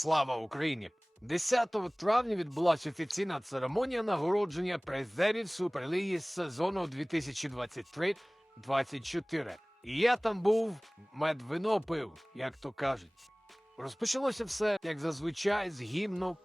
Слава Україні! 10 травня відбулася офіційна церемонія нагородження призерів Суперліги сезону 2023-24. І я там був, мед вино пив, як то кажуть. Розпочалося все, як зазвичай, з гімну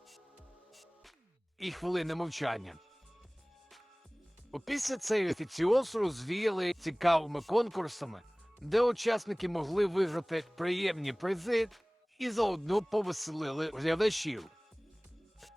і хвилини мовчання. Опісля цей офіціоз розвіяли цікавими конкурсами, де учасники могли виграти приємні призи і заодно повеселили глядачів.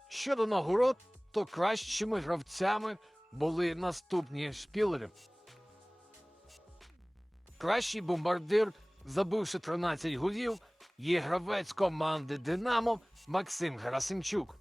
Щодо нагород, то кращими гравцями були наступні шпілери. Кращий бомбардир, забивши 13 голів, є гравець команди Динамо Максим Герасимчук.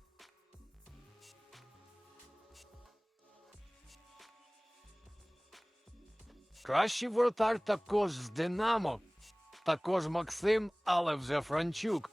Кращий воротар також з Динамо. Також Максим, але вже Франчук.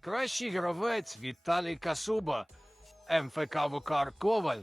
Кращий гравець Віталій Касуба, МФК Вокар Коваль.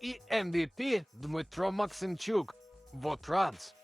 І МВП Дмитро Максимчук, Вотранс.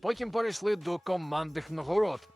Потім перейшли до командних нагород.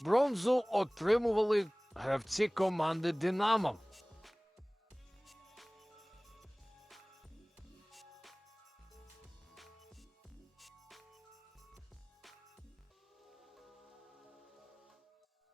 Бронзу отримували гравці команди Динамо.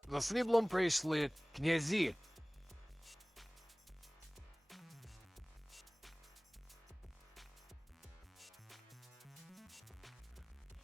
За сріблом прийшли князі.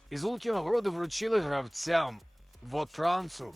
І золоті нагороди вручили гравцям Вотрансу.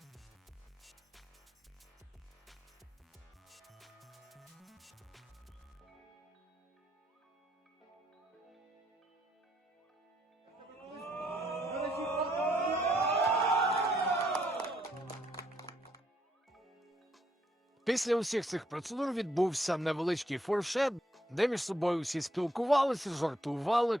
Після усіх цих процедур відбувся невеличкий фуршет, де між собою всі спілкувалися, жартували.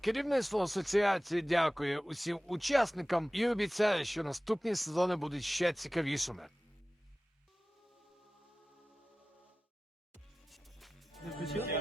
Керівництво асоціації дякує усім учасникам і обіцяє, що наступні сезони будуть ще цікавішими.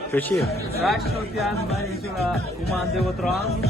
Включив. Кращого піан-менеджера команди Вотран.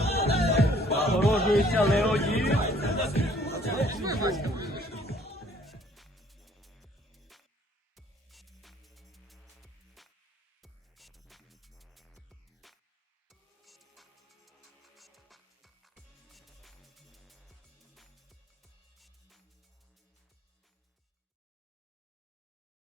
Нагороджується Леонід. Vai, vai.